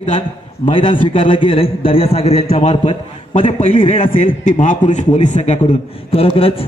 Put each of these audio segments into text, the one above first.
मैदान मैदान स्वीकारलं गेलंय दर्यासागर यांच्या मार्फत. मध्ये पहिली रेड असेल ती महापुरुष पोलीस संघाकडून. खरोखरच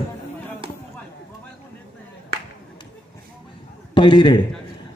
पहिली रेड.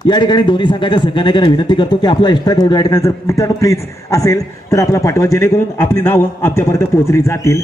या ठिकाणी दोन्ही संघाच्या संघाने विनंती करतो की आपला एक्स्ट्रा खेळून या ठिकाणी जर मित्रांनो प्लीज असेल तर आपला पाठवा जेणेकरून आपली नावं आमच्यापर्यंत पोहोचली जातील.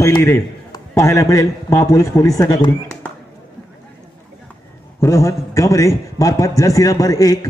पहिली रेड. पाहायला मिळेल महापुरुष पोलीस संघाकडून. रोहन गमरे मार्फत जर्सी नंबर एक.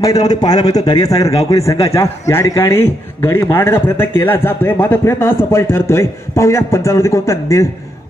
मैदानामध्ये पाहायला मिळतो. दर्यासागर गावकरी संघाच्या या ठिकाणी गडी मारण्याचा प्रयत्न केला जातोय. मात्र प्रयत्न असफल ठरतोय. पाहूया पंचांवरती कोणता नि-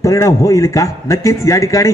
परिणाम होईल का? नक्कीच या ठिकाणी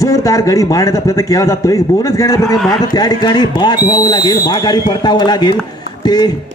जोरदार गडी मारण्याचा प्रयत्न केला जातोय. बोनस घेण्याचा प्रयत्न मात्र त्या ठिकाणी बाद व्हावं लागेल. माघारी परतावं लागेल. ते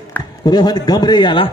रोहन गमरे याला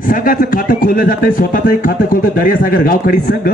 संघाचं खातं खोललं जातंय. स्वतःचंही खातं खोलतं दर्यासागर गावकडी संघ.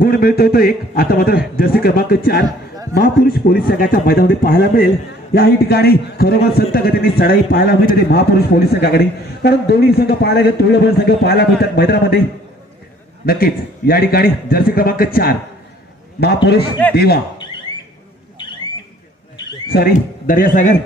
गुण मिळतोय तो एक. आता मात्र जर्सी क्रमांक चार. महापुरुष पोलीस संघाच्या मैदानामध्ये पाहायला मिळेल. याही ठिकाणी खरोखर संत गतीने चढाई पाहायला मिळते ते महापुरुष पोलीस संघाकडे. कारण दोन्ही संघ पाहायला गेले तुळजाभर संघ पाहायला मिळतात मैदानामध्ये. नक्कीच या ठिकाणी जर्सी क्रमांक चार महापुरुष देवा. सॉरी दर्यासागर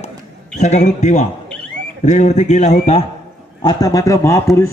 संघाकडून देवा. रेडवरती गेला होता. आता मात्र महापुरुष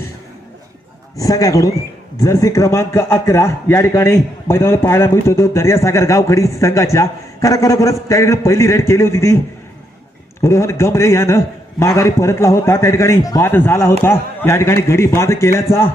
संघाकडून जर्सी क्रमांक अकरा या ठिकाणी मैदानावर पाहायला मिळतो. तो दर्यासागर गावखडी संघाच्या. कारण खरोखरच त्या ठिकाणी पहिली रेड केली होती ती. रोहन गमरे यानं माघारी परतला होता त्या ठिकाणी बाद झाला होता. या ठिकाणी गडी बाद केल्याचा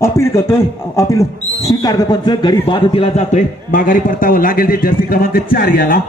अपील करतोय अपील स्वीकारतो पंच गडी बाद दिला जातोय माघारी परतावं लागेल ते जर्सी क्रमांक चार याला.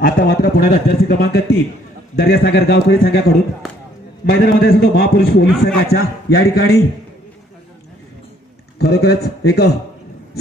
आता मात्र पुण्याचा जर्सी क्रमांक तीन दर्यासागर गावकरी संघाकडून. मैदानामध्ये असतो महापुरुष पोलीस संघाच्या. या ठिकाणी खरोखरच एक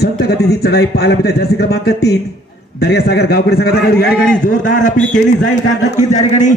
संत गतीची चढाई पाहायला मिळते. जर्सी क्रमांक तीन दर्यासागर गावकरी संघाकडून या ठिकाणी जोरदार अपील केली जाईल का नक्कीच या ठिकाणी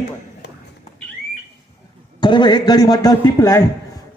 खरोखर एक गडी मतदार टिपलाय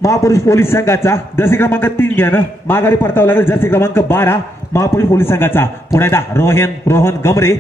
महापुरुष पोलीस संघाचा. जर्सी क्रमांक तीन घ्यानं. माघारी परतावं लागेल जर्सी क्रमांक बारा महापुरुष पोलीस संघाचा. पुण्याचा रोहन रोहन गमरे.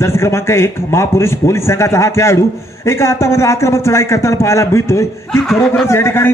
जर्सी क्रमांक एक महापुरुष पोलीस संघाचा हा खेळाडू. एका हातामध्ये आक्रमक चढाई करताना पाहायला मिळतोय. की खरोखरच या ठिकाणी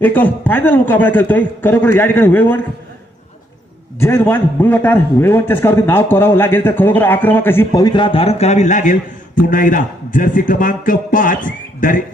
एक फायनल मुकाबला खेळतोय. खरोखर या ठिकाणी वेवण जयमान मुलवटार वेवण चषकावरती नाव करावं लागेल तर खरोखर आक्रमक अशी पवित्रा धारण करावी लागेल. पुन्हा एकदा जर्सी क्रमांक पाच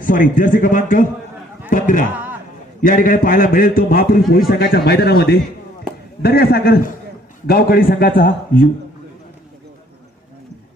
सॉरी जर्सी क्रमांक पंधरा. या ठिकाणी पाहायला मिळेल तो महापुरुष पोलीस संघाच्या मैदानामध्ये. दर्यासागर गावकडी संघाचा हा यु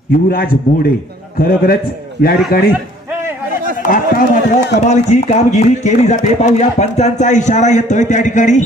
युवराज मोडे. खरोखरच या ठिकाणी आता मात्र कमालीची कामगिरी केली जाते. पाहूया पंचांचा इशारा येतोय त्या ठिकाणी.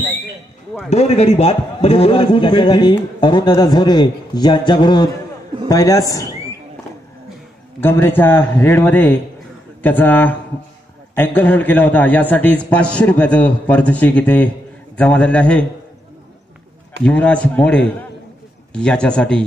दोन गडी बाद. म्हणजे दोन गुण मिळतील. अरुणदादा झोरे यांच्याकडून पहिल्याच गमरेच्या रेडमध्ये त्याचा अँकल होल्ड केला होता. यासाठीच पाचशे रुपयाचं पारितोषिक इथे जमा झालेलं आहे. युवराज मोडे याच्यासाठी.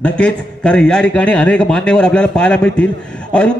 नक्कीच कारण या ठिकाणी अनेक मान्यवर आपल्याला पाहायला मिळतील. अरुण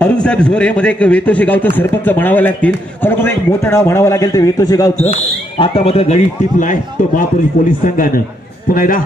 अरुण साहेब झोरे मध्ये म्हणजे एक वेतोशी गावचं सरपंच म्हणावं लागतील. खरोखर म्हणजे एक मोठं नाव म्हणावं लागेल ते वेतोशी गावचं. आता मात्र गडी टिपलाय तो महापुरुष पोलीस संघानं. पुन्हा एकदा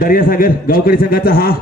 दर्यासागर गावकडी संघाचा हा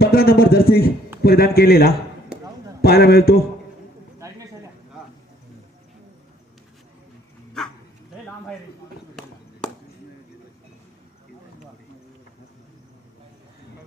पंधरा नंबर जर्सी परिधान केलेला पाहायला मिळतो.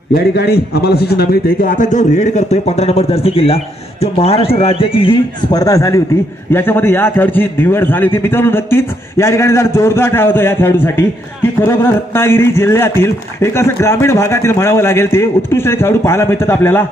या ठिकाणी आम्हाला सूचना मिळते की आता जो रेड करतोय पंधरा नंबर जर्सी किल्ला जो महाराष्ट्र राज्याची जी स्पर्धा झाली होती याच्यामध्ये या खेळाडूची निवड झाली होती. मित्रांनो नक्कीच या ठिकाणी जर जोरदार टाळ या खेळाडूसाठी की खरोखर रत्नागिरी जिल्ह्यातील एक असं ग्रामीण भागातील म्हणावं लागेल ते उत्कृष्ट खेळाडू पाहायला मिळतात आपल्याला.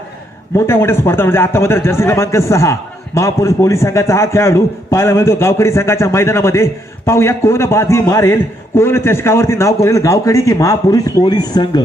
मोठ्या मोठ्या स्पर्धा म्हणजे आता मात्र जर्सी क्रमांक सहा महापुरुष पोलीस संघाचा हा खेळाडू पाहायला मिळतो. गावकडी संघाच्या मैदानामध्ये. पाहूया कोण बाजी मारेल कोण चषकावरती नाव करेल गावकडी की महापुरुष पोलीस संघ?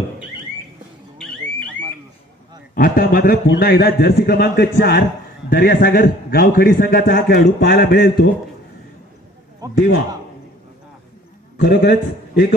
आता मात्र पुन्हा एकदा जर्सी क्रमांक चार दर्यासागर गावखडी संघाचा हा खेळाडू पाहायला मिळेल तो. देवा. खरोखरच एक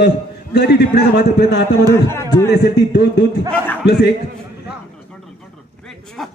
गडी टिपण्याचा मात्र प्रयत्न. आता मात्र जोडी असेल ती दोन दोन प्लस एक.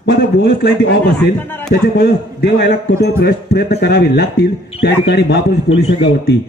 मात्र बोनस लाईन ती ऑफ असेल. त्याच्यामुळे देवा याला कठोर प्रयत्न प्रयत्न करावे लागतील. त्या ठिकाणी महापुरुष पोलीस संघावरती.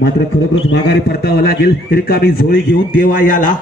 मात्र खरोखरच माघारी परतावं लागेल. रिकामी झोळी घेऊन देवा याला.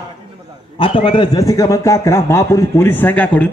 आता मात्र जर्सी क्रमांक अकरा महापुरुष पोलीस संघाकडून.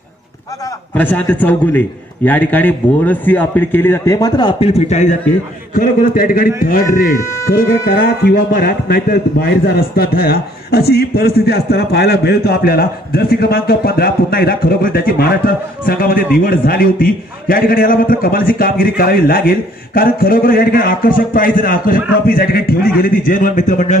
प्रशांत चौगुले. या ठिकाणी बोनसची अपील केली जाते मात्र अपील फिटाळली जाते. खरोखर त्या ठिकाणी थर्ड रेड खरोखर करा किंवा मरा नाहीतर बाहेरचा रस्ता धरा. अशी ही परिस्थिती असताना पाहायला मिळतो आपल्याला. जर्सी क्रमांक पंधरा पुन्हा एकदा खरोखर त्याची महाराष्ट्र संघामध्ये निवड झाली होती. या ठिकाणी याला मात्र कमालची कामगिरी करावी लागेल. कारण खरोखर या ठिकाणी आकर्षक प्राईज आणि आकर्षक ट्रॉफी या ठिकाणी ठेवली गेली ती जैन मित्रमंडळ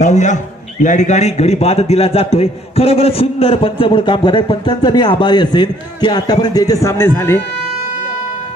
पाहूया. या ठिकाणी गडी बाद दिला जातोय. खरोखर सुंदर पंच म्हणून काम करत पंचांचा मी आभारी असेल की आतापर्यंत जे जे सामने झाले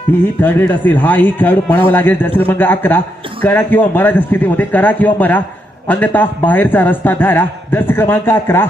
ही ही थर्ड रेट असेल हा ही खेळाडू म्हणावा लागेल जर अकरा. करा किंवा मराच्या स्थितीमध्ये करा किंवा मरा. अन्यथा बाहेरचा रस्ता धारा. दर्श क्रमांक अकरा.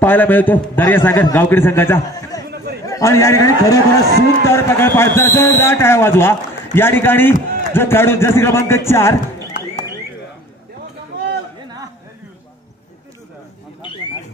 पाहायला मिळतो. दर्यासागर गावकरी संघाचा. आणि या ठिकाणी खरोखर सुंदर प्रकार पाहिजे जोरदार टाळ्या वाजवा. या ठिकाणी जो खेळाडू जर्सी क्रमांक चार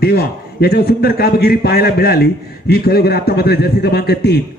देवा याच्यावर सुंदर कामगिरी पाहायला मिळाली. ही खरोखर आता मात्र जर्सी क्रमांक तीन.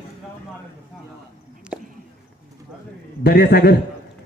दर्यासागर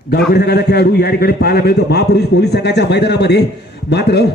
गावकरी संघाचा खेळाडू या ठिकाणी पाहायला मिळतो. महापुरुष पोलीस संघाच्या मैदानामध्ये मात्र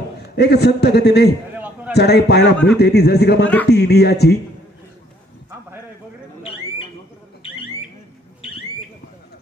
एक संत गतीने चढाई पाहायला मिळते. ती जर्सी क्रमांक तीन याची.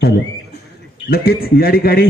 हॅलो नक्कीच या ठिकाणी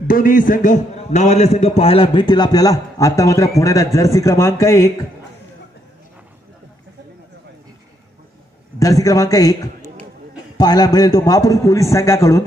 दोन्ही संघ नावातले संघ पाहायला मिळतील आपल्याला. आता मात्र पुण्याचा जर्सी क्रमांक एक. जर्सी क्रमांक एक. पाहायला मिळेल तो महापुरुष पोलीस संघाकडून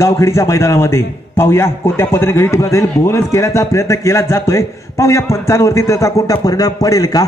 गावखेडीच्या मैदानामध्ये. पाहूया कोणत्या पद्धतीने गडी टिपला जाईल. बोनस केल्याचा प्रयत्न केला जातोय. पाहूया पंचांवरती त्याचा कोणता परिणाम पडेल का?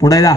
पुण्याला.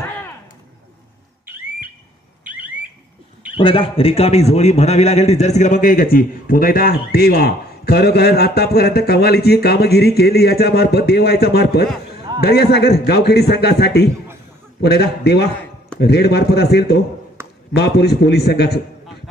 पुन्हा रिकामी झोळी म्हणावी लागेल ती जर्सी क्रमांक एकाची पुन्हा देवा. खरोखर आतापर्यंत कमालीची कामगिरी केली याच्या मार्फत देवाच्या मार्फत. दर्यासागर गावखेडी संघासाठी पुन्हा देवा रेड मार्फत असेल तो. महापुरुष पोलीस संघात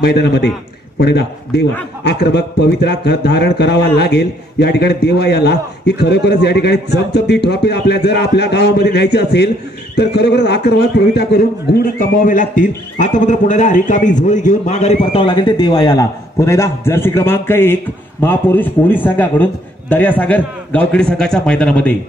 मैदानामध्ये. पुन्हा देवा आक्रमक पवित्रा क- धारण करावा लागेल. या ठिकाणी देवा याला ही खरोखरच या ठिकाणी चमचमती ट्रॉफी आपल्या जर आपल्या गावामध्ये न्यायची असेल तर खरोखरच आक्रमक पवित्रा करून गुण कमवावे लागतील. आता मात्र पुन्हा रिकामी झोळी घेऊन माघारी परतावं लागेल ते देवा याला. पुन्हा एकदा जर्सी क्रमांक एक महापुरुष पोलीस संघाकडून दर्यासागर गावकडी संघाच्या मैदानामध्ये.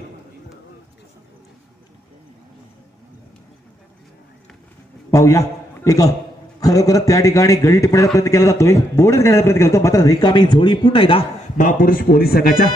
पाहूया. एक खरोखर त्या ठिकाणी गडी टिपण्याचा प्रयत्न केला जातोय. बोर्ड घेण्याचा प्रयत्न केला जातो. मात्र रिकामी झोळी पुन्हा एकदा महापुरुष पोलीस संघाच्या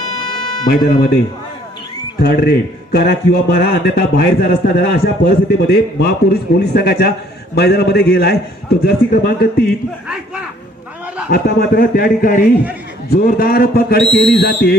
मैदानामध्ये. थर्ड रेड करा किंवा मरा अन्यथा बाहेरचा रस्ता धरा अशा परिस्थितीमध्ये महापुरुष पोलीस संघाच्या मैदानामध्ये गेलाय. तो जर्सी क्रमांक तीन. आता मात्र त्या ठिकाणी जोरदार पकड केली जाते.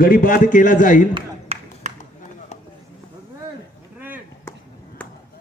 गडी बाद केला जाईल.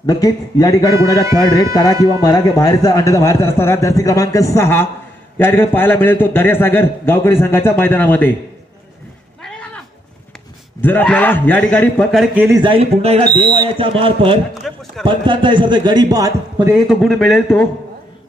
नक्कीच या ठिकाणी गुन्ह्याचा थर्ड रेट करा किंवा मरा किंवा बाहेरचा अंड्याचा बाहेरचा रस्ता धरा जर्सी क्रमांक सहा. या ठिकाणी पाहायला मिळेल तो दर्यासागर गावकरी संघाच्या मैदानामध्ये. जर आपल्याला या ठिकाणी पकड केली जाईल पुन्हा एकदा देवायाच्या मार्फत पंचाहत्तर इशारा गडी बादमध्ये म्हणजे एक गुण मिळेल तो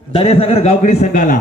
दर्यासागर गावकरी संघाला.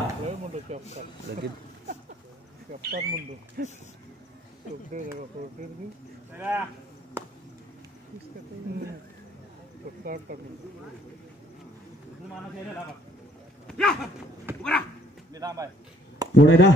पुढे ना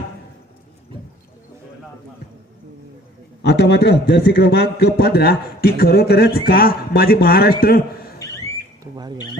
आता मात्र जर्सी क्रमांक पंधरा की खरोखरच का माझी महाराष्ट्र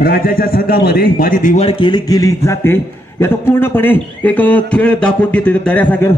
राज्याच्या संघामध्ये माझी निवड केली गेली जाते? याचा पूर्णपणे एक खेळ दाखवून देतो दर्यासागर.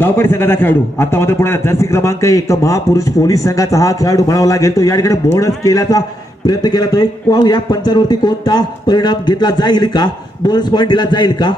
गावकरी संघाचा खेळाडू. आता मात्र पुण्याला जर्सी क्रमांक एक महापुरुष पोलीस संघाचा हा खेळाडू म्हणावा लागेल. तो या ठिकाणी बोनस केल्याचा प्रयत्न केला तो पाहू या पंचांवरती कोणता परिणाम घेतला जाईल का? बोनस पॉईंट दिला जाईल का?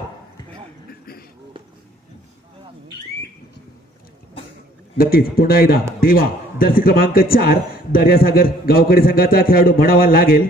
नक्कीच. पुन्हा एकदा देवा जर्सी क्रमांक चार दर्यासागर गावकरी संघाचा खेळाडू म्हणावा लागेल.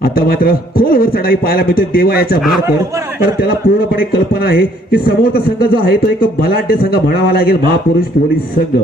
आता मात्र खोलवर चढाई पाहायला मिळते. देवा याच्या मार्कवर तर त्याला पूर्णपणे कल्पना आहे की समोरचा संघ जो आहे तो एक बलाढ्य संघ म्हणावा लागेल. महापुरुष पोलीस संघ.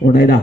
पुन्हा एकदा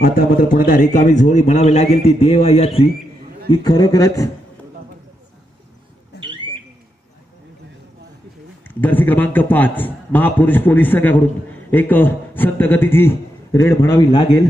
आता मात्र पुन्हा रिकामी झोळी म्हणावी लागेल ती देवा याची. ही खरोखरच जर्सी क्रमांक पाच महापुरुष पोलीस संघाकडून एक संत गतीची रेड म्हणावी लागेल.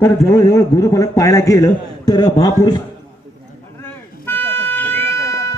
कारण जवळजवळ गुणफलक पाहायला गेलं तर महापुरुष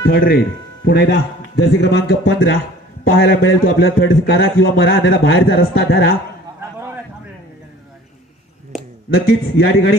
थर्ड रेड. पुन्हा एकदा जर्सी क्रमांक पंधरा पाहायला मिळेल तो आपल्याला थर्ड करा किंवा मरा त्याला बाहेरचा रस्ता धरा. नक्कीच या ठिकाणी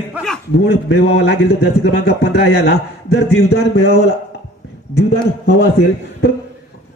गुण मिळवावा लागेल. तर जर्सी क्रमांक पंधरा याला जर जीवदान मिळवावं जीवदान हवा असेल तर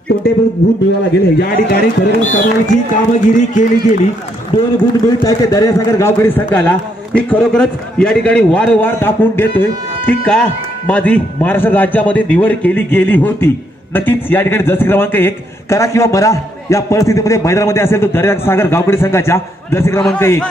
कोणते पण गुण मिळवावा लागेल. या ठिकाणी खरोखर कमालीची कामगिरी केली गेली. दोन गुण मिळत आहे दर्यासागर गावकरी संघाला. ही खरोखरच या ठिकाणी वारंवार दाखवून देतोय की का माझी महाराष्ट्र राज्यामध्ये निवड केली गेली होती. नक्कीच या ठिकाणी जर्सी क्रमांक एक करा किंवा मरा. या परिस्थितीमध्ये मैदानामध्ये असेल तर दर्यासागर गावकरी संघाच्या जर्सी क्रमांक एक.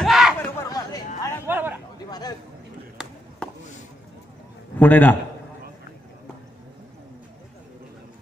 पुणेला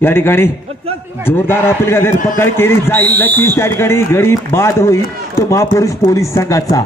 या ठिकाणी जोरदार अपील करण्याची पकड केली जाईल. नक्कीच त्या ठिकाणी गरीब बाद होईल. तो महापुरुष पोलीस संघाचा.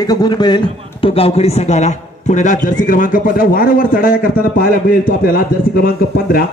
एक गुण मिळेल तो गावकरी संघाला. पुण्याला जर्सी क्रमांक पंधरा. वारंवार चढाया करताना पाहायला मिळेल तो आपल्याला जर्सी क्रमांक पंधरा.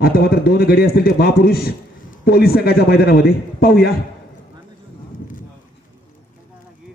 आता मात्र दोन गडी असतील ते महापुरुष पोलीस संघाच्या मैदानामध्ये. पाहूया.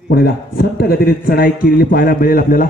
पुणेदा संत गतीने चढाई केलेली पाहायला मिळेल आपल्याला.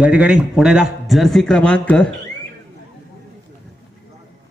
या ठिकाणी पुण्याला जर्सी क्रमांक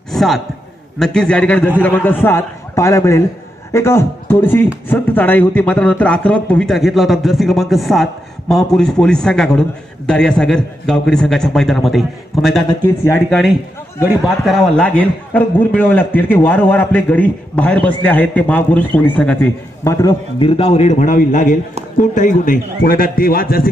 सात. नक्कीच या ठिकाणी जर्सी क्रमांक सात पाहायला मिळेल. एक थोडीशी संत चढाई होती. मात्र नंतर आक्रमक पवित्रा घेतला होता जर्सी क्रमांक सात. महापुरुष पोलीस संघाकडून दर्यासागर गावकरी संघाच्या मैदानामध्ये. पुन्हा एकदा नक्कीच या ठिकाणी गडी बाद करावा लागेल. कारण गुण मिळवावे लागतील की वारंवार आपले गडी बाहेर बसले आहेत ते महापुरुष पोलीस संघाचे. मात्र निर्धाव रेड म्हणावी लागेल. कोणताही गुण नाही. पुन्हा एकदा देवा जास्ती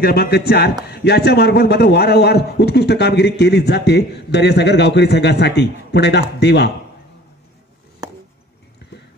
क्रमांक चार. याच्या मार्फत मात्र वारंवार उत्कृष्ट कामगिरी केली जाते दर्यासागर गावकरी संघासाठी. पुन्हा एकदा देवा.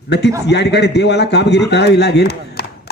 नक्कीच या ठिकाणी देवाला कामगिरी करावी लागेल.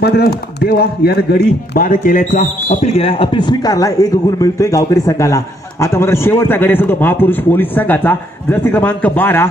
मात्र देवा यानं गडी बाद केल्याचा अपील केला. अपील स्वीकारला. एक गुण मिळतोय गावकरी संघाला. आता मात्र शेवटचा गडी असतो महापुरुष पोलीस संघाचा. जर्सी क्रमांक बारा.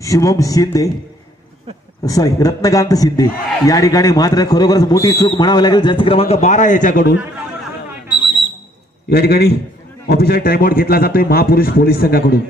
शुभम शिंदे. सॉरी रत्नकांत शिंदे. या ठिकाणी मात्र खरोखरच मोठी चूक म्हणावी लागेल. जर्सी क्रमांक बारा याच्याकडून. या ठिकाणी ऑफिशियल टाइमआउट घेतला जातोय महापुरुष पोलीस संघाकडून.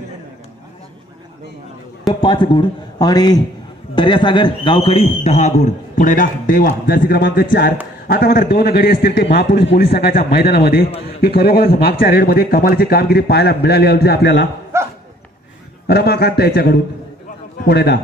पाच गुण आणि दर्यासागर गावकडी दहा गुण. पुण्याला देवा जर्सी क्रमांक चार. आता मात्र दोन गडी असतील ते महापुरुष पोलीस संघाच्या मैदानामध्ये की खरोखरच मागच्या रेडमध्ये कमालीची कामगिरी पाहायला मिळाली होती आपल्याला. रमाकांत याच्याकडून. पुण्याला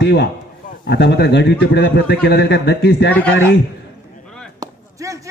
देवा आता मात्र गडी टिपण्याचा प्रयत्न केला जाईल का? नक्कीच त्या ठिकाणी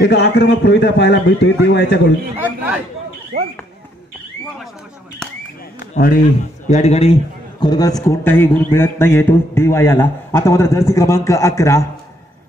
एक आक्रमक प्रविधा पाहायला मिळतोय देवा याच्याकडून. आणि या ठिकाणी खरोखरच कोणताही गुण मिळत नाहीये तो देवा याला आता मात्र जर्सी क्रमांक अकरा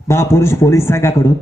महापुरुष पोलीस संघाकडून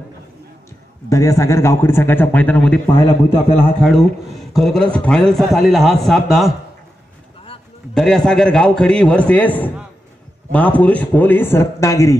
दर्यासागर गावकडी संघाच्या मैदानामध्ये पाहायला मिळतो आपल्याला हा खेळाडू. खरोखरच फायनलचा चाललेला हा सामना. Daryasagar Gavkhadi versus Mahapurush police Ratnagiri.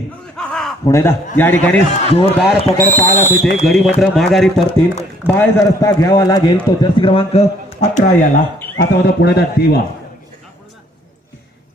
पुण्याला या ठिकाणी जोरदार पकड पाहायला मिळते. गडी मात्र माघारी पडतील. बाहेरचा रस्ता घ्यावा लागेल. तो जर्सी क्रमांक अकरा याला. आता मात्र पुण्याचा देवा.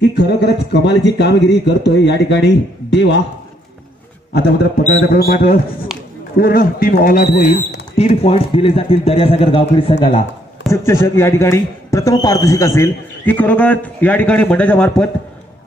की खरोखरच कमालीची कामगिरी करतोय या ठिकाणी देवा. आता मात्र पकडण्याचा मात्र पूर्ण टीम ऑल आउट होईल. तीन पॉईंट दिले जातील दर्यासागर गावकरी संघाला. चषक या ठिकाणी प्रथम पारितोषिक असेल की खरोखर या ठिकाणी मंडळाच्या मार्फत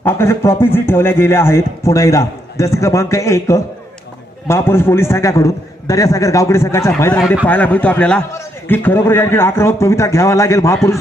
आकर्षक ट्रॉफी ठेवल्या गेल्या आहेत पुन्हा एकदा. जसे क्रमांक एक महापुरुष पोलीस संघाकडून दर्यासागर गावकडी संघाच्या मैदानामध्ये पाहायला मिळतो आपल्याला की खरोखर या ठिकाणी आक्रमक पवित्रा घ्यावा लागेल महापुरुष.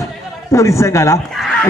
पोलीस संघाला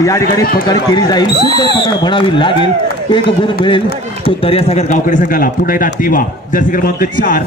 या ठिकाणी पकड केली जाईल. सुंदर पकड म्हणावी लागेल. एक गुण मिळेल तो दर्यासागर गावकडी संघाला. पुन्हा एकदा तेव्हा जर्सी क्रमांक चार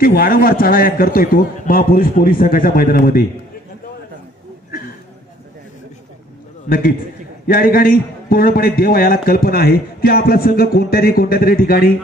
की वारंवार चढाया करतोय तो महापुरुष पोलीस संघाच्या मैदानामध्ये. नक्कीच. या ठिकाणी पूर्णपणे देवा याला कल्पना आहे की आपला संघ कोणत्या तरी कोणत्या तरी ठिकाणी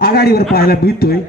आघाडीवर पाहायला मिळतोय.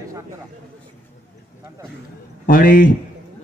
आणि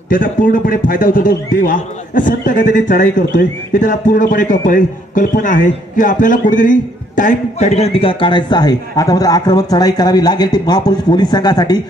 त्याचा पूर्णपणे फायदा होतो तो देवा. संत गतीने चढाई करतोय. हे त्याला पूर्णपणे कल्पना आहे की आपल्याला कुठेतरी टाइम त्या ठिकाणी काढायचा आहे. आता मात्र आक्रमक चढाई करावी लागेल. ती महापुरुष पोलीस संघासाठी.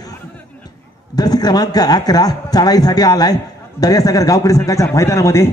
जर्सी क्रमांक अकरा चढाईसाठी आलाय. दर्यासागर गावकडी संघाच्या मैदानामध्ये.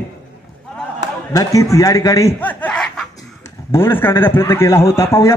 नक्कीच या ठिकाणी बोनस करण्याचा प्रयत्न केला होता. पाहूया.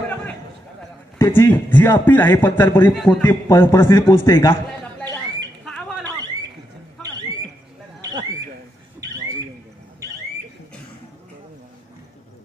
त्याची जी अपील आहे पंचांपर्यंत कोणती प- परिस्थिती पोहोचते का?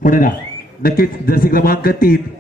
पुणे नक्कीच जर्सी क्रमांक तीन.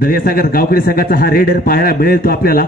दर्यासागर गावकरी संघाचा हा रेडर पाहायला मिळेल तो आपल्याला.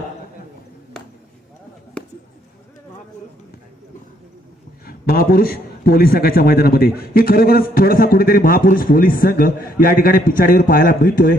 महापुरुष पोलीस संघाच्या मैदानामध्ये. ही खरोखरच थोडासा कुठेतरी महापुरुष पोलीस संघ या ठिकाणी पिछाडीवर पाहायला मिळतोय.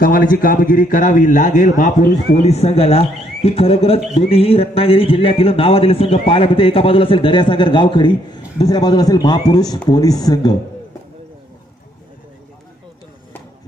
कमालीची कामगिरी करावी लागेल महापुरुष पोलीस संघाला. ही खरोखरच दोन्ही रत्नागिरी जिल्ह्यातील नावातील संघ पाहायला मिळते एका बाजूला असेल दर्यासागर गावखडी दुसऱ्या बाजूला असेल महापुरुष पोलीस संघ.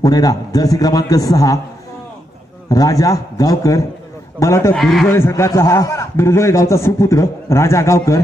पुणेला जर्सी क्रमांक सहा. राजा गावकर. मला वाटतं मिरजोळे संघाचा हा मिरजोळे गावचा सुपुत्र राजा गावकर.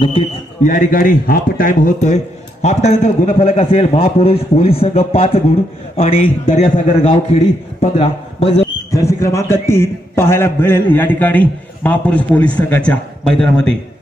नक्कीच या ठिकाणी हाफ टाइम होतोय. हाफ टाइम नंतर गुणफलक असेल महापुरुष पोलीस संघ पाच गुण आणि दर्यासागर गावखेडी पंधरा. मग जर्सी क्रमांक तीन पाहायला मिळेल या ठिकाणी महापुरुष पोलीस संघाच्या मैदानामध्ये.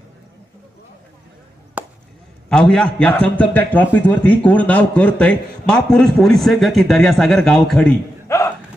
आहुया या चमचमत्या ट्रॉफीज वरती कोण नाव करतय? महापुरुष पोलीस संघ की दर्यासागर गावखडी.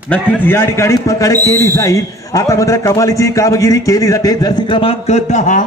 नक्कीच या ठिकाणी पकड केली जाईल. आता मात्र कमालीची कामगिरी केली जाते. जर्सी क्रमांक दहा.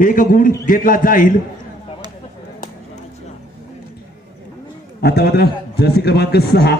एक गुण घेतला जाईल. आता मात्र जर्सी क्रमांक सहा.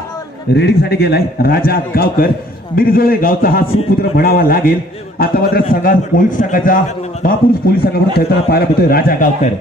रेडिंगसाठी गेलाय राजा गावकर. मिरजोळे गावचा हा सुपुत्र म्हणावा लागेल. आता मात्र संघात पोलीस संघाचा महापुरुष पोलीस संघाकडून खेळताना पाहायला मिळतोय राजा गावकर.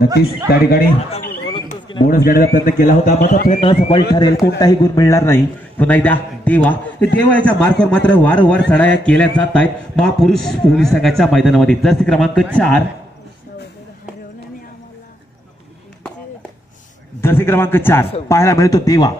नक्कीच त्या ठिकाणी बोनस घेण्याचा प्रयत्न केला होता. मात्र प्रयत्न सफल ठरेल. कोणताही गुण मिळणार नाही. पुन्हा एकदा देवा. देवा याच्या मार्कवर मात्र वारंवार चढाया केल्या जात आहेत. महापुरुष पोलीस संघाच्या मैदानामध्ये. जर्सी क्रमांक चार. जर्सी क्रमांक चार. पाहायला मिळतो देवा.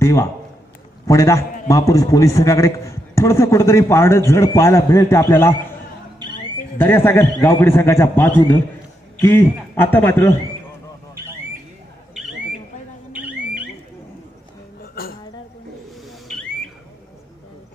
देवा. पुणेदा महापुरुष पोलीस संघाकडे थोडस कुठेतरी पारड झड पाहायला मिळेल ते आपल्याला. दर्यासागर गावकडी संघाच्या बाजूनं. की आता मात्र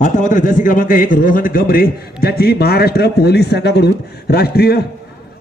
आता मात्र जसी क्रमांक एक रोहन गमरे ज्याची महाराष्ट्र पोलीस संघाकडून राष्ट्रीय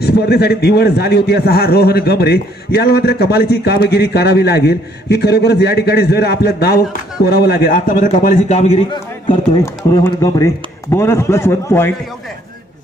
स्पर्धेसाठी निवड झाली होती असा हा रोहन गमरे. याला मात्र कमालीची कामगिरी करावी लागेल. की खरोखरच या ठिकाणी जर आपलं नाव कोरावं लागेल. आता मात्र कमालीची कामगिरी करतोय Rohan Gamre. Bonus plus one point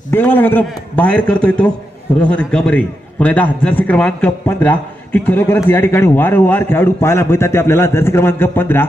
देवाला मात्र बाहेर करतोय तो रोहन गमरे. पुन्हा एकदा जर्सी क्रमांक पंधरा. की खरोखरच या ठिकाणी वारंवार खेळाडू पाहायला मिळतात ते आपल्याला जर्सी क्रमांक पंधरा.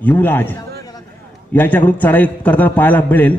युवराज. याच्याकडून चढाई करताना पाहायला मिळेल.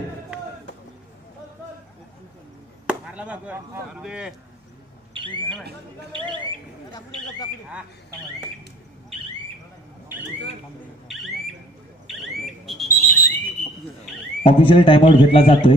ऑफिशियली टाइम आउट घेतला जातोय.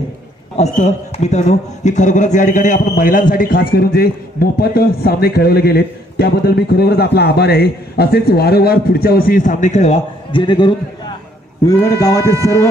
असतं मित्रांनो की खरोखरच या ठिकाणी आपण महिलांसाठी खास करून जे मोफत सामने खेळवले गेलेत त्याबद्दल मी खरोखरच आपला आभार आहे. असेच वारंवार पुढच्या वर्षी सामने खेळवा जेणेकरून विवड गावातील सर्व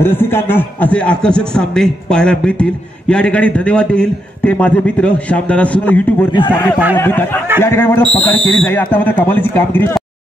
रसिकांना असे आकर्षक सामने पाहायला मिळतील. या ठिकाणी धन्यवाद देईल. ते माझे मित्र श्यामदादा सुद्धा युट्यूब वरती सामने पाहायला मिळतात. या ठिकाणी मात्र पकड केली जाईल. आता मात्र कमालीची कामगिरी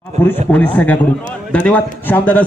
पुरुष पोलीस संघाकडून धन्यवाद श्यामदादा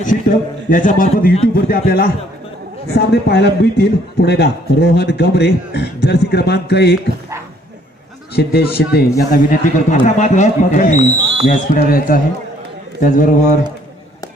शिट याच्या मार्फत युट्यूब वरती आपल्याला सामने पाहायला मिळतील. पुणेगा रोहन गमरे जर्सी क्रमांक एक. सिद्धेश शिंदे यांना विनंती करतो व्यासपीठावर यायचं आहे. त्याचबरोबर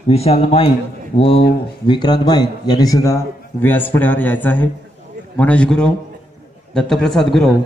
विशाल माईन व विक्रांत माईन यांनी सुद्धा व्यासपीठावर यायचं आहे. मनोज गुरव दत्तप्रसाद गुरव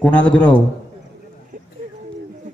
कुणाल गुरव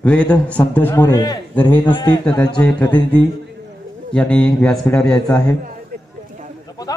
वेद संतोष मोरे. जर हे नसतील तर त्यांचे प्रतिनिधी यांनी व्यासपीठावर यायचं आहे.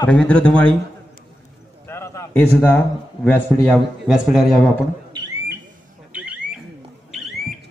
रवींद्र धुमाळी हे सुद्धा व्यासपीठ या व्यासपीठावर यावे आपण.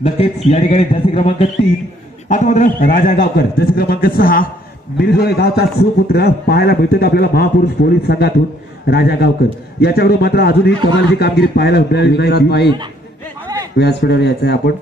नक्कीच या ठिकाणी जर्सी क्रमांक तीन आता मात्र राजा गावकर जर्सी क्रमांक सहा मिरजोळे गावचा सुपुत्र पाहायला मिळतोय आपल्याला महापुरुष पोलीस संघातून राजा गावकर. याच्याकडून मात्र अजूनही कमालीची कामगिरी पाहायला मिळाली व्यासपीठावर यायचं आहे आपण.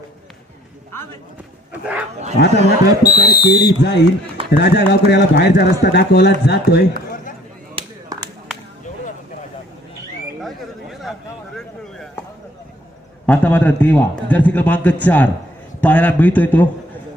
आता मात्र केली जाईल. राजा गावकर याला बाहेरचा रस्ता दाखवला जातोय. आता मात्र देवा जर्सी क्रमांक चार पाहायला मिळतोय तो.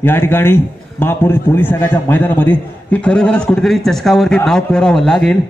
या ठिकाणी महापुरुष पोलीस संघाच्या मैदानामध्ये ही खरोखरच कुठेतरी चषकावरती नाव कोरावं लागेल.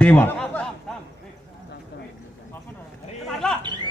देवा.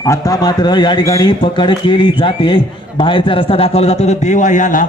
आता मात्र या ठिकाणी पकड केली जाते. बाहेरचा रस्ता दाखवला जातो. तर देवा याला.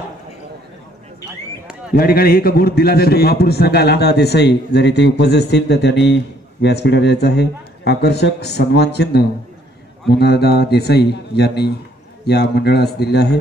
या ठिकाणी एक गुण दिला जातो महापुरुष संघाला. देसाई जरी ते उपस्थित असतील तर त्यांनी व्यासपीठावर यायचं आहे. आकर्षक सन्मान चिन्ह मुनादा देसाई यांनी या मंडळास दिले आहे.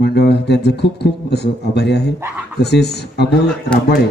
मंडळ त्यांचं खूप खूप असं आभारी आहे. तसेच अमोल रांबाडे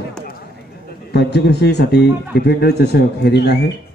पंचकृषीसाठी डिपेंडर चषक हे दिलं आहे.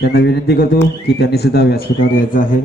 त्यांना विनंती करतो की त्यांनी सुद्धा व्यासपीठावर यायचं आहे.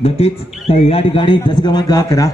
नक्कीच तर या ठिकाणी दस क्रमांक अकरा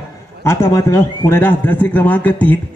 आता मात्र पुण्याला दर्शी क्रमांक तीन.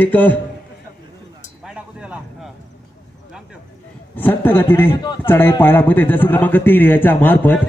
एक संत गतीने चढाई पाहायला मिळते दस क्रमांक तीन याच्या मार्फत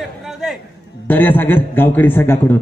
दर्यासागर गावकडी संघाकडून.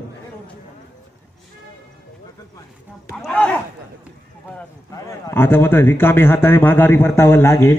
आता मात्र रिकामी हाताने माघारी परतावं लागेल.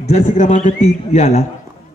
जर्सी क्रमांक तीन याला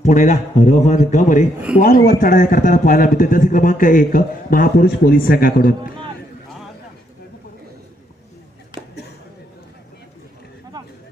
पुण्याला रोहन गमरे. वारंवार चढाया करताना पाहायला मिळतो जर्सी क्रमांक एक महापुरुष पोलीस संघाकडून.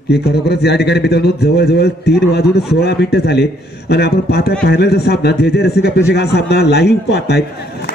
की खरोखरच या ठिकाणी मित्रांनो जवळजवळ तीन वाजून सोळा मिनिटं झाले. आणि आपण पाहताय फायनलचा सामना जे जे रसिका प्रेक्षक हा सामना लाईव्ह पाहतायत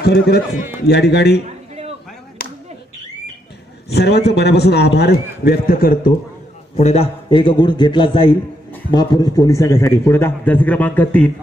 खरोखरच या ठिकाणी सर्वांचं मनापासून आभार व्यक्त करतो. पुण्याला एक गुण घेतला जाईल. महापुरुष पोलीस संघासाठी. पुणेदा दस क्रमांक तीन.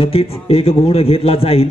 नक्कीच एक गुण घेतला जाईल.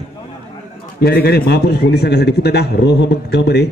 या ठिकाणी महापुरुष पोलीस संघासाठी पुन्हा रोहम गमरे.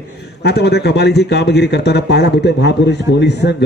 आता मात्र कमालीची कामगिरी करताना पाहायला मिळतोय महापुरुष पोलीस संघ.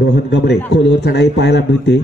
रोहन गमरे खोलवर चढाई पाहायला मिळते.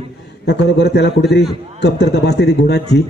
का खरोखर त्याला कुठेतरी कमतरता भासते ती गुणांची.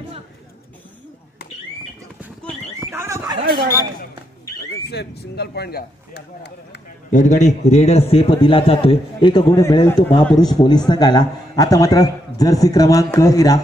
या ठिकाणी रेडर सेप दिला जातोय. एक गुण मिळेल तो महापुरुष पोलीस संघाला. आता मात्र जर्सी क्रमांक हिरा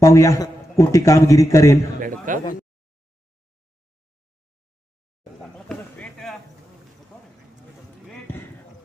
पाहूया कोणती कामगिरी करेल.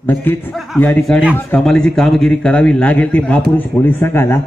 नक्कीच या ठिकाणी कमालीची कामगिरी करावी लागेल ती महापुरुष पोलीस संघाला.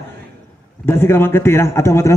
जर्सी क्रमांक तेरा. आता मात्र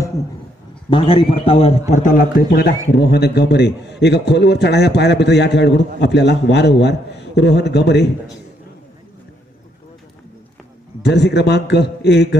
माघारी परतावर परतावा लागतोय. पुढे रोहन गमरे. एका खोलवर चढाया पाहायला मिळतं या खेळाडूकडून. आपल्याला वारंवार रोहन गमरे. जर्सी क्रमांक एक.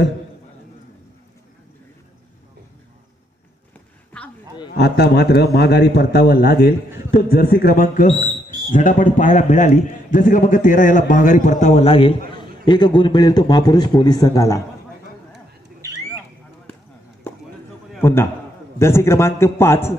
आता मात्र माघारी परतावा लागेल. तो जर्सी क्रमांक झटापट पाहायला मिळाली. जसे क्रमांक तेरा याला माघारी परतावा लागेल. एक गुण मिळेल तो महापुरुष पोलीस संघाला. पुन्हा जसे क्रमांक पाच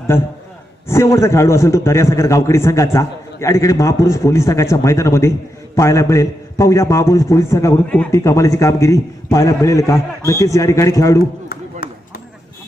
शेवटचा खेळाडू असेल तो दर्यासागर गावकडी संघाचा. या ठिकाणी महापुरुष पोलीस संघाच्या मैदानामध्ये पाहायला मिळेल. पाहूया महापुरुष पोलीस संघाकडून कोणती कमालीची कामगिरी पाहायला मिळेल का? नक्कीच या ठिकाणी खेळाडू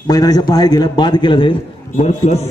मैदानाच्या बाहेर गेला बाद केला जाईल. वन प्लस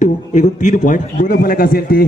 टू एकूण तीन पॉईंट दोन फलक असेल ते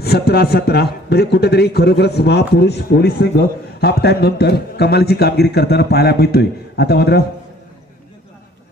सतरा सतरा. म्हणजे कुठेतरी खरोखरच महापुरुष पोलीस संघ हाफ टाइम नंतर कमालीची कामगिरी करताना पाहायला मिळतोय. आता मात्र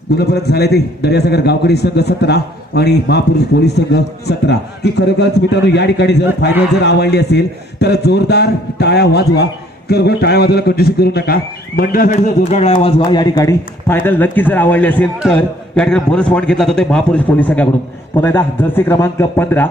गुणपरत झाले ते दर्यासागर गावकडी संघ सतरा आणि महापुरुष पोलीस संघ सतरा. की खरोखरच मित्रांनो या ठिकाणी जर फायनल जर आवडली असेल तर जोरदार टाळ्या वाजवा. खरोखर टाळ्या वाजवायला कंजूसी करू नका. मंडळासाठी जर जोरदार टाळ्या वाजवा. या ठिकाणी फायनल नक्की जर आवडली असेल तर या ठिकाणी बोनस पॉईंट घेतला जातो महापुरुष पोलीस संघाकडून. पुन्हा एकदा जर्सी क्रमांक पंधरा.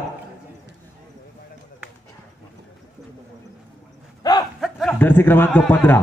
जर्सी क्रमांक पंधरा.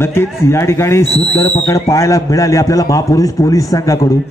नक्कीच या ठिकाणी सुंदर पकड पाहायला मिळाली आपल्याला महापुरुष पोलीस संघाकडून.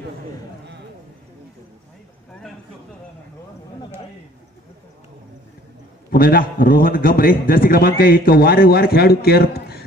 पुन्हा रोहन गमरे जर्सी क्रमांक एक वारंवार खेळाडू केअर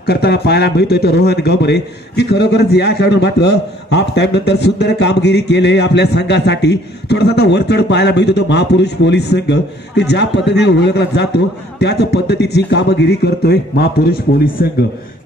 करताना पाहायला मिळतोय तो रोहन गमरे. की खरोखरच या खेळाडू मात्र हाफ टाइम नंतर सुंदर कामगिरी केले आपल्या संघासाठी. थोडासा वरचढ पाहायला मिळतो तो महापुरुष पोलीस संघ. की ज्या पद्धतीने ओळखला जातो त्याच पद्धतीची कामगिरी करतोय महापुरुष पोलीस संघ.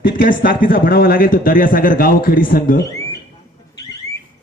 तितक्याच ताकदीचा म्हणावा लागेल तो दर्यासागर गावखेडी संघ.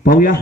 पाहूया.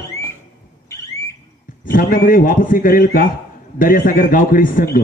सामन्यामध्ये वापसी करेल का दर्यासागर गावखेडी संघ?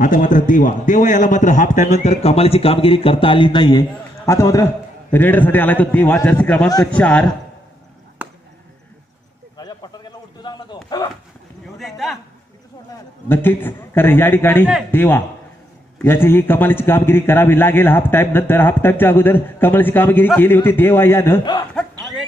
आता मात्र देवा. देवा याला मात्र हाफ टाइम नंतर कमालीची कामगिरी करता आली नाहीये. आता मात्र रेडरसाठी आलाय तो देवा. जर्सी क्रमांक चार. नक्कीच कारण या ठिकाणी देवा. याची ही कमालीची कामगिरी करावी लागेल. हाफ टाइम नंतर हाफ टाइमच्या अगोदर कमालीची कामगिरी केली होती देवा यानं.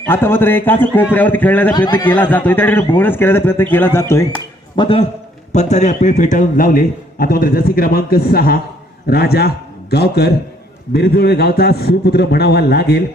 आता मात्र एकाच कोपऱ्यावरती खेळण्याचा प्रयत्न केला जातोय. त्या ठिकाणी बोनस केल्याचा प्रयत्न केला जातोय. मात्र पंचाने अपील फेटाळून लावले. आता मात्र जर्सी क्रमांक सहा राजा गावकर. मिरजुळे गावचा सुपुत्र म्हणावा लागेल.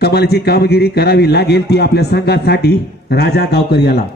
कमालीची कामगिरी करावी लागेल ती आपल्या संघासाठी राजा गावकर याला.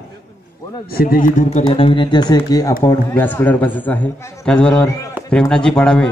सिद्धेजी दूरकर यांना विनंती असेल की आपण व्यासपीठावर बसायचं आहे. त्याचबरोबर प्रेमनाथजी बडावे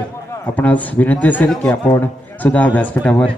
आपणास विनंती असेल की आपण सुद्धा व्यासपीठावर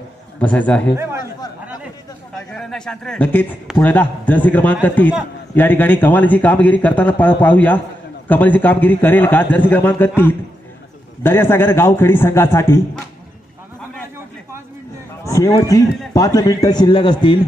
बसायचं आहे. नक्कीच. पुन्हा एकदा जर्सी क्रमांक तीन. या ठिकाणी कमालीची कामगिरी करताना पा- पाहूया. कमालीची कामगिरी करेल का? जर्सी क्रमांक तीन. दर्यासागर गावखेडी संघासाठी. शेवटची पाच मिनिटं शिल्लक असतील.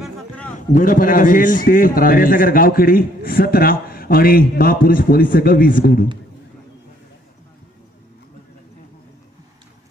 गुणफलक असेल ते. दर्यासागर गावखेडी सतरा आणि महापुरुष पोलीस संघ वीस गुण.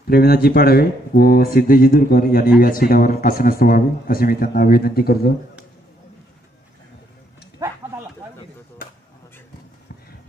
प्रेमनाथजी पाडावे व सिद्धेजी दूरकर यांनी व्यासपीठावर आसनस्थ व्हावे असे मी त्यांना विनंती करतो.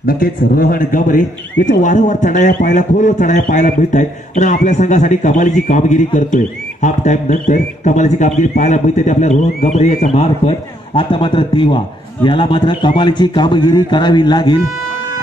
नक्कीच रोहन गमरे याच्या वारंवार चढाया पाहायला खोलवर चढाया पाहायला मिळत आहेत आणि आपल्या संघासाठी कमालीची कामगिरी करतोय. हाफ टाइम नंतर कमालीची कामगिरी पाहायला मिळते. ते आपल्या रोहन गमरे याच्या मार्फत. आता मात्र दिवा. याला मात्र कमालीची कामगिरी करावी लागेल.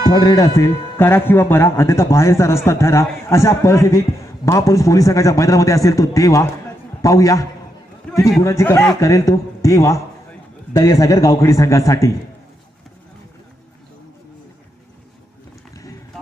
थर्ड रेड असेल. करा किंवा मरा. अन्यथा बाहेरचा रस्ता धरा. अशा परिस्थितीत महापुरुष पोलीस संघाच्या मैदानामध्ये असेल तो देवा. पाहूया. किती गुणांची कमाई करेल तो देवा. दर्यासागर गावखडी संघासाठी.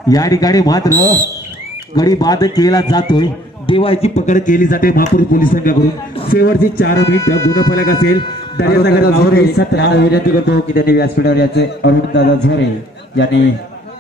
या ठिकाणी मात्र गडी बाद केला जातोय. देवाची पकड केली जाते महापुरुष पोलीस संघाकडून. शेवटची चार मिनिट गुणफलक असेल. सतरा. विनंती करतो की त्यांनी व्यासपीठावर यायचे अरुण दादा झरे यांनी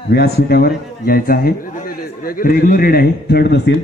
व्यासपीठावर यायचं आहे. रेग्युलर रेड आहे थर्ड नसेल.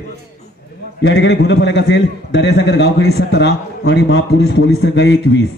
या ठिकाणी गुणफलक असेल. दर्यासागर गावखडी सतरा आणि महापुरुष पोलीस संघ एकवीस.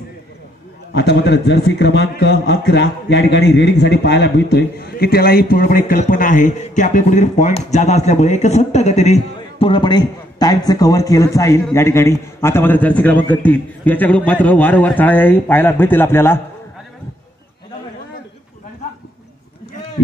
आता मात्र जर्सी क्रमांक अकरा या ठिकाणी रेडिंगसाठी पाहायला मिळतोय की त्यालाही पूर्णपणे कल्पना आहे की आपले कुठेतरी पॉईंट जादा असल्यामुळे एक संत गतीने पूर्णपणे टाइमचं कव्हर केलं जाईल या ठिकाणी. आता मात्र जर्सी क्रमांक तीन. याच्याकडून मात्र वारंवार चाळ्याही पाहायला मिळतील आपल्याला.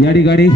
या ठिकाणी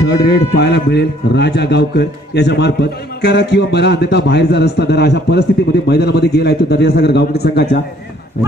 थर्ड रेड पाहायला मिळेल राजा गावकर. याच्या मार्फत करा किंवा बरा अन्यथा बाहेरचा रस्ता धरा. अशा परिस्थितीमध्ये मैदानामध्ये गेला तो दर्यासागर गावकरी संघाच्या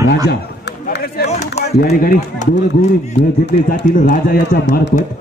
राजा. या ठिकाणी दोन गुण घेतले जातील. राजा याच्या मार्फत.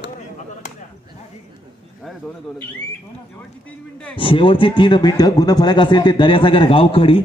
शेवटची तीन मिनिटं गुणफलक असेल ते दर्यासागर गावखडी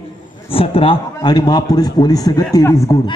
सतरा आणि महापुरुष पोलीस संघ तेवीस गुण.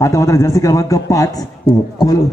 आता मात्र जर्सी क्रमांक पाच खोल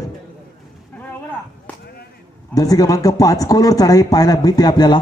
जर्सी क्रमांक पाच खोलवर चढाई पाहायला मिळते आपल्याला.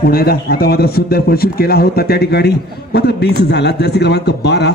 पुन्हा एकदा आता मात्र सुंदर फळशूट केला होता त्या ठिकाणी. मात्र मिस झाला. जर्सी क्रमांक बारा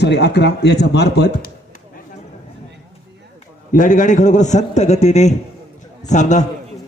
सॉरी अकरा याच्या मार्फत. या ठिकाणी खरोखर संत गतीने सामना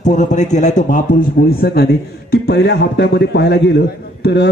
पूर्णपणे केलाय तो महापुरुष पोलीस संघाने. की पहिल्या हप्त्यामध्ये पाहायला गेलं तर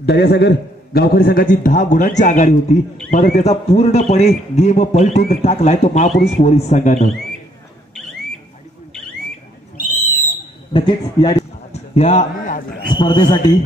दर्यासागर गावकरी संघाची दहा गुणांची आघाडी होती. मात्र त्याचा पूर्णपणे गेम पलटून टाकलाय तो महापुरुष पोलीस संघानं. नक्कीच या या स्पर्धेसाठी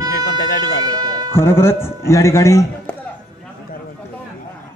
खरोखरच या ठिकाणी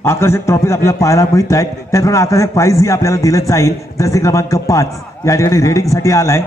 आकर्षक ट्रॉफीज आपल्याला पाहायला मिळत आहेत. त्याचप्रमाणे आकर्षक प्राईज ही आपल्याला दिलं जाईल. जसे क्रमांक पाच. या ठिकाणी रेडिंगसाठी आलाय.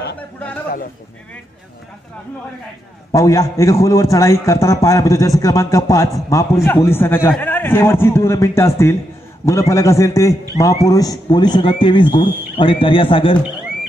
पाहूया. एका खोलवर चढाई करताना पाहायला मिळतो. जर्सी क्रमांक पाच महापुरुष पोलीस संघाच्या शेवटची दोन मिनिटं असतील. गुणफलक असेल ते महापुरुष पोलीस संघ तेवीस गुण आणि दर्यासागर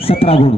सतरा गुण.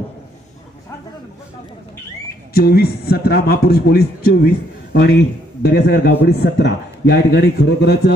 चोवीस सतरा महापुरुष पोलीस चोवीस आणि दर्यासागर गावकरी सतरा. या ठिकाणी खरोखरच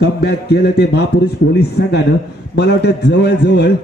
कमबॅक केलं ते महापुरुष पोलीस संघानं. मला वाटतं जवळजवळ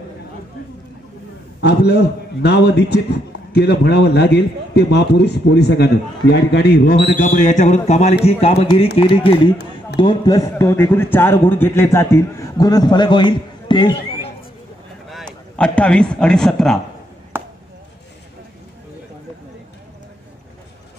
आपलं नाव निश्चित केलं म्हणावं लागेल ते महापुरुष पोलीस संघानं. या ठिकाणी रोहन कमरे याच्यावरून कमालीची कामगिरी केली गेली. दोन प्लस दोन एकूण चार गुण घेतले जातील. गुणच फलक होईल. ते अठ्ठावीस आणि सतरा.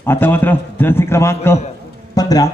आता मात्र जर्सी क्रमांक पंधरा.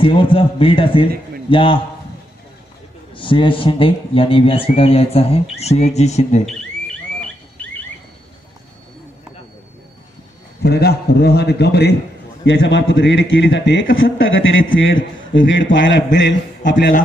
शेवटचं मिनिट असेल. या श्रेयस शिंदे यांनी व्यासपीठावर यायचं आहे. श्रेयसजी शिंदे. रोहन गमरे याच्या मार्फत रेड केली जाते. एक संत गतीने थेट रेड पाहायला मिळेल आपल्याला.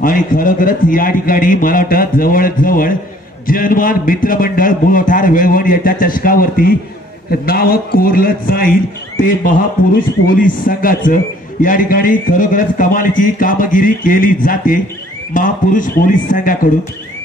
आणि खरोखरच या ठिकाणी मला वाटतं जवळ जवळ जनमान मित्रमंडळ मुळठार वेळवण याच्या चषकावरती नाव कोरलं जाईल. ते महापुरुष पोलीस संघाचं. या ठिकाणी खरोखरच कमालीची कामगिरी केली जाते. महापुरुष पोलीस संघाकडून.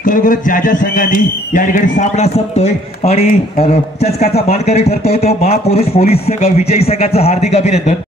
खरोखरच ज्या ज्या संघांनी या ठिकाणी सामना संपतोय आणि चषकाचा मानकरी ठरतोय तो महापुरुष पोलीस संघ विजयी संघाचं हार्दिक अभिनंदन.